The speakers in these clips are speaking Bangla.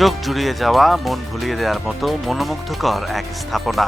হারিয়ে যাওয়া, মন ভুলিয়ে দেওয়ার মতো মনোমুগ্ধকর এক স্থাপনা।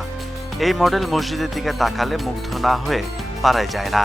এই মডেল মসজিদের দিকে তাকালে মুগ্ধ না হয়ে পারাই যায় না।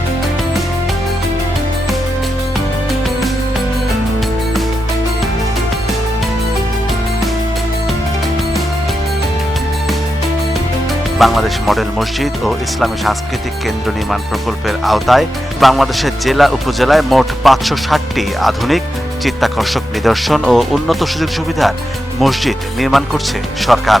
বাংলাদেশ মডেল মসজিদ ও ইসলামী সাংস্কৃতিক কেন্দ্র নির্মাণ প্রকল্পের আওতায় বাংলাদেশের জেলা উপজেলায় মোট পাঁচশো ষাটটি আধুনিক চিত্তাকর্ষক নিদর্শন ও উন্নত সুযোগ সুবিধার মসজিদ নির্মাণ করছে সরকার।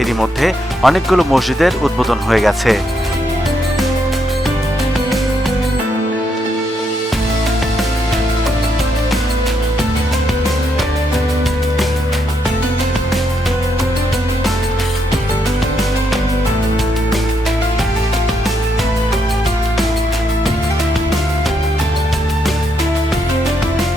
এরই মধ্যে অনেকগুলো মসজিদের উদ্বোধন হয়ে গেছে।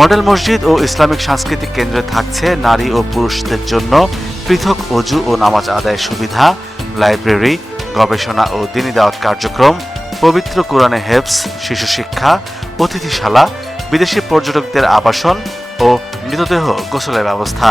মডেল মসজিদ ও ইসলামিক সাংস্কৃতিক কেন্দ্রে থাকছে নারী ও পুরুষদের জন্য পৃথক অজু ও নামাজ আদায়ের সুবিধা, লাইব্রেরি, গবেষণা ও দিনী দাওয়াত কার্যক্রম, পবিত্র কোরআনে হেফস শিশু শিক্ষা, অতিথিশালা, বিদেশি পর্যটকদের আবাসন ও মৃতদেহ গোসলের ব্যবস্থা।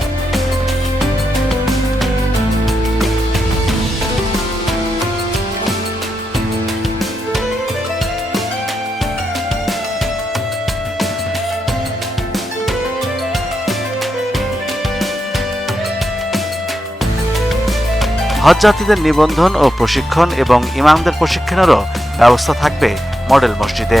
হজযাত্রীদের নিবন্ধন ও প্রশিক্ষণ এবং ইমামদের প্রশিক্ষণেরও ব্যবস্থা থাকবে মডেল মসজিদে।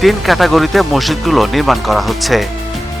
তিন ক্যাটাগরিতে মসজিদগুলো নির্মাণ করা হচ্ছে।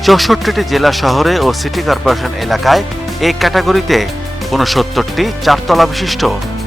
চৌষট্টিটি জেলা শহরে ও সিটি কর্পোরেশন এলাকায় এই ক্যাটাগরিতে উনসত্তরটি চারতলা বিশিষ্ট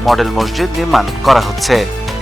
মডেল মসজিদ নির্মাণ করা হচ্ছে।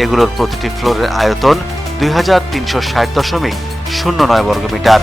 এগুলোর প্রতিটি ফ্লোরের আয়তন দুই হাজার তিনশো ষাট দশমিক শূন্য নয় বর্গমিটার।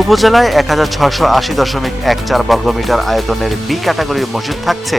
উপজেলায় এক হাজার ছয়শো আশি দশমিক এক চার বর্গমিটার আয়তনের বি ক্যাটাগরির মসজিদ থাকছে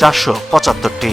চারশো পঁচাত্তরটি।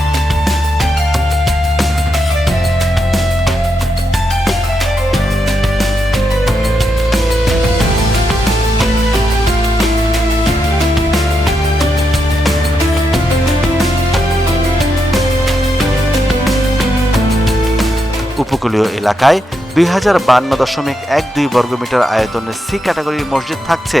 উপকূলীয় এলাকায় দুই হাজার বান্ন দশমিক এক দুই বর্গমিটার আয়তনের সি ক্যাটাগরির মসজিদ থাকছে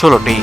ষোলোটি।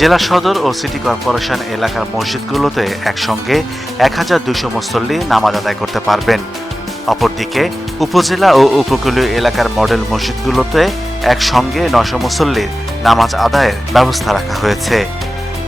জেলা সদর ও সিটি কর্পোরেশন এলাকার মসজিদগুলোতে একসঙ্গে এক হাজার দুশো মুসল্লি নামাজ আদায় করতে পারবেন। অপরদিকে, উপজেলা ও উপকূলীয় এলাকার মডেল মসজিদগুলোতে একসঙ্গে নশো মুসল্লির নামাজ আদায়ের ব্যবস্থা রাখা হয়েছে।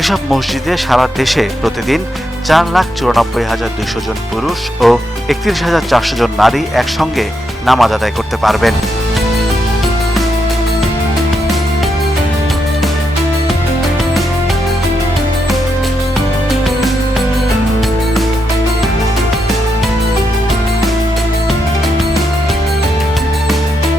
এসব মসজিদে সারা দেশে প্রতিদিন চার লাখ চুরানব্বই হাজার দুইশো জন পুরুষ ও একত্রিশ হাজার চারশো জন নারী একসঙ্গে নামাজ আদায় করতে পারবেন।